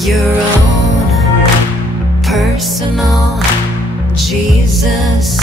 Your own personal Jesus.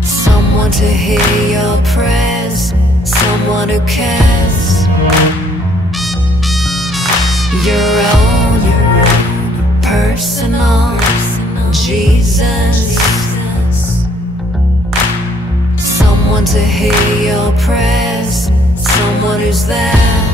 Someone to hear your prayers, someone who cares. Your own personal Jesus. Someone to hear your prayers, someone who's there.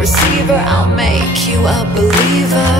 Receiver, I'll make you a believer.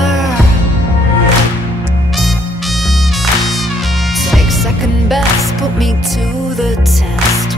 Take second best, put me to the test.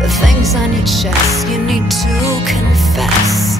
The things on your chest, you need to confess.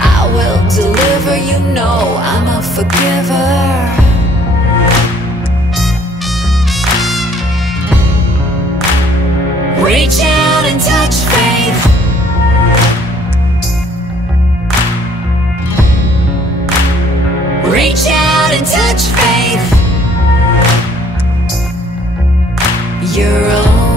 I will deliver, you know I'm a forgiver.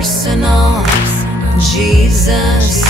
Personal Jesus.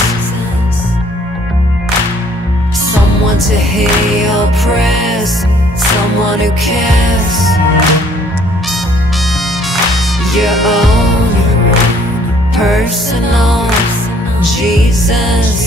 Someone to hear your prayers, someone who cares your own personal Jesus.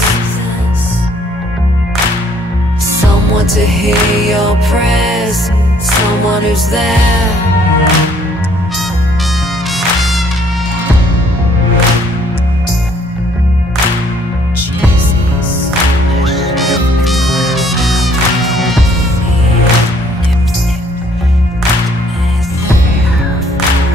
Someone to hear your prayers, someone who's there.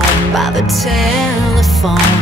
Bone by the telephone.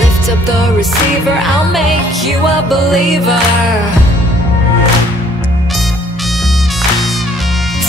Lift up the receiver, I'll make you a believer.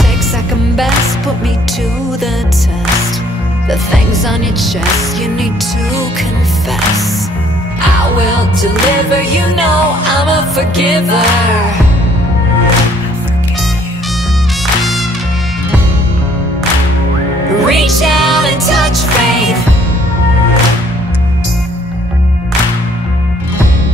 Take second best, put me to the test. The things on your chest you need to confess. I will deliver, you know I'm a forgiver.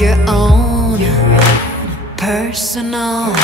Your own personal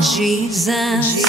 Jesus.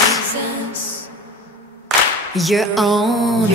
Your own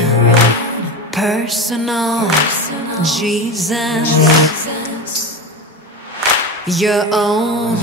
personal Jesus your own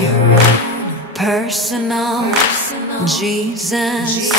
personal Jesus.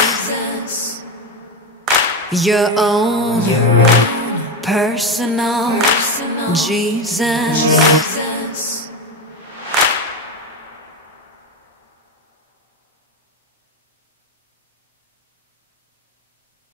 Your own personal Jesus.